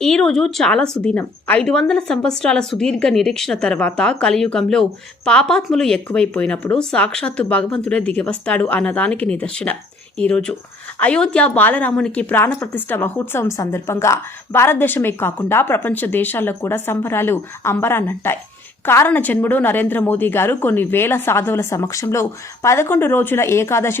ఈరోజు చాలా సుదీనం. ఐదు వందల సంవత్సరాల సుదీర్ఘ నిరీక్షణ తర్వాత కలియుగంలో పాపాత్ములు ఎక్కువైపోయినప్పుడు సాక్షాత్తు భగవంతుడే దిగివస్తాడు అన్నదానికి నిదర్శనం. ఈరోజు అయోధ్య బాలరామునికి ప్రాణప్రతిష్ఠ మహోత్సవం సందర్భంగా భారతదేశమే కాకుండా ప్రపంచ దేశాల్లో కూడా సంబరాలు అంబరాన్నంటాయి. కారణ జన్ముడు నరేంద్ర మోదీ గారు కొన్ని వేల సాధువుల సమక్షంలో పదకొండు రోజుల ఏకాదశి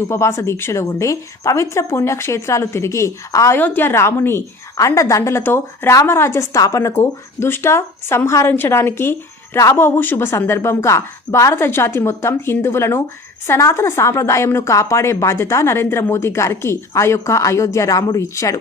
ఉపవాస దీక్షలో ఉండి పవిత్ర పుణ్యక్షేత్రాలు తిరిగి అయోధ్య రాముని అండదండలతో రామరాజ్య స్థాపనకు దుష్ట సంహరించడానికి రాబోవు శుభ సందర్భంగా భారత జాతి మొత్తం హిందువులను సనాతన సాంప్రదాయంను కాపాడే బాధ్యత నరేంద్ర మోదీ గారికి ఆ యొక్క అయోధ్య రాముడు ఇచ్చాడు.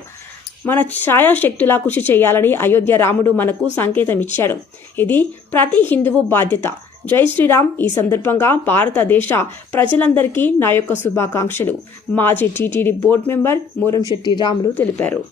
మన ఛాయాశక్తులా కృషి చేయాలని అయోధ్య రాముడు మనకు సంకేతం ఇచ్చాడు ఇది ప్రతి హిందువు బాధ్యత. జై శ్రీరామ్. ఈ సందర్భంగా భారతదేశ ప్రజలందరికీ నా యొక్క శుభాకాంక్షలు. మాజీ TTD board member Muramshetti Ramulu తెలిపారు.